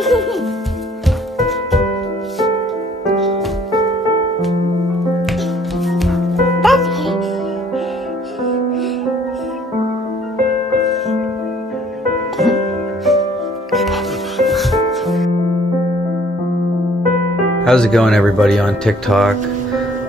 How's it going, everybody, on TikTok?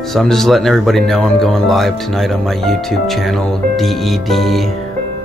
So, I'm just letting everybody know I'm going live tonight on my YouTube channel, DED,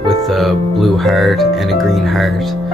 with a blue heart and a green heart.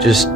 Just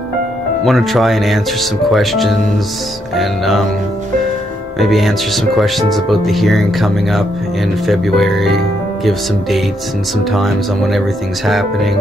want to try and answer some questions and um, maybe answer some questions about the hearing coming up in February, give some dates and some times on when everything's happening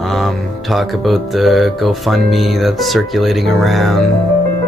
um, talk about the GoFundMe that's circulating around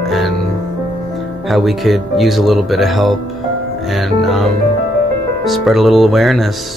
and how we could use a little bit of help and um, spread a little awareness.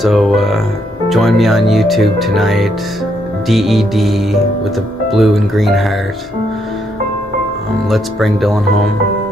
So uh, join me on YouTube tonight, DED with a blue and green heart. Um, let's bring Dylan home.